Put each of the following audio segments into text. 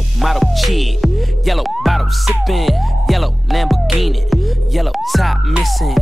yellow model cheat, yellow bottle sipping, yellow Lamborghini, yellow top missing.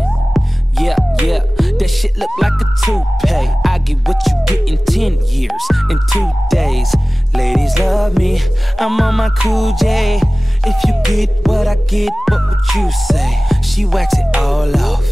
Yeah, yeah, that shit look like a toupee. I get what you get in 10 years, in two days. Ladies love me, I'm on my cool J. If you get what I get, what would you say? She wax it all off,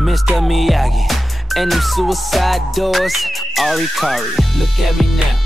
Mr. Miyagi. And them suicide doors, Hari Kari. Look at me now,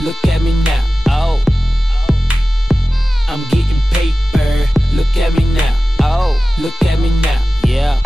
look at me now. I'm getting paper, look at me now, oh. Look at me now, yeah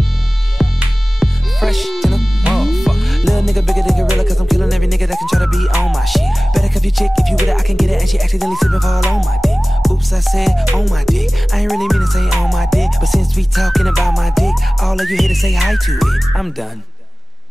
fresh than a motherfucker. Little nigga bigger than gorilla, cause I'm killing every nigga that can try to be on my shit. Better cuff your chick, if you with it, I can get it, and she accidentally slipping fall on my dick. Oops, I said on my dick. I ain't really mean to say on my dick, but since we talking about my dick, all of you here to say hi to it. I'm done.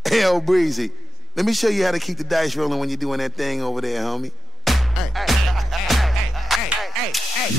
Hell, Breezy. Let me show you how to keep the dice rolling when you're doing that thing over there, homie.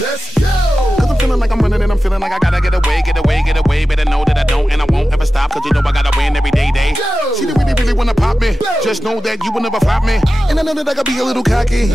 Let's go! Cause I'm feeling like I'm running and I'm feeling like I gotta get away, get away, get away. Better know that I don't and I won't ever stop. Cause you know I gotta win every day, day. Go. She really, really wanna pop me. Go. Just know that you will never flop me. Oh. And I know that I gotta be a little cocky.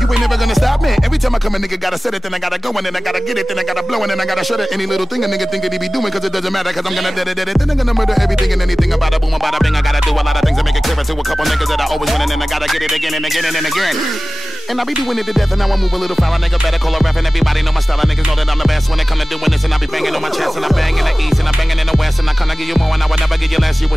You ain't never gonna stop me. Every time I come a nigga gotta set it, then I gotta go and then I gotta get it, then I gotta blow and then I gotta shut it. Any little thing a nigga think that he be doing cause it doesn't matter cause I'm gonna dead it, dead it. Then I'm gonna murder everything and anything about a boom, about a bing. I gotta do a lot of things to make it clear to a couple niggas that I always win and then I gotta get it again and again and again. And I be doing it to death and now I move a little foul. Nigga better call a rap and everybody know my style. Niggas know that I'm the best when it come to doing this and I be banging on my chest and I bang in the east and I banging in the west and I kinda give you more and I would never give you less. You will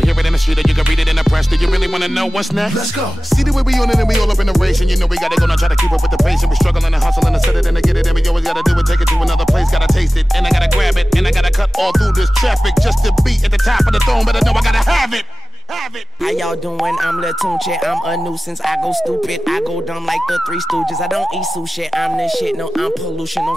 hear it in the street and you can read it in the press. Do you really wanna know what's next? Let's go. See the way we on it and we all up in the race and you know we gotta go now try to keep up with the pace and we struggling and hustling to set it and to get it and we always gotta do it, take it to another place, gotta taste it and I gotta grab it and I gotta cut all through this traffic just to be at the top of the throne, but I know I gotta have it. How y'all doing? I'm Lil Tunechi. I'm a nuisance. I go stupid. I go dumb like the Three Stooges. I don't eat sushi. I'm the shit. No, I'm pollution. No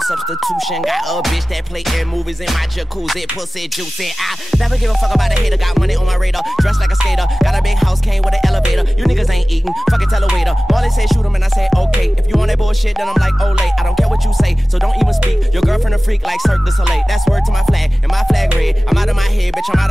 substitution. Got a bitch that play in movies in my jacuzzi. Pussy juicy. I never give a fuck about a hater. Got money on my radar. Dressed like a skater. Got a big house. Came with an elevator. You niggas ain't eating. Fucking tell a waiter. Molly said shoot him and I said okay. If you want that bullshit, then I'm like, late. I don't care what you say. So don't even speak. Your girlfriend a freak like Cirque du Soleil. That's word to my flag. And my flag red. I'm out of my head, bitch. I'm out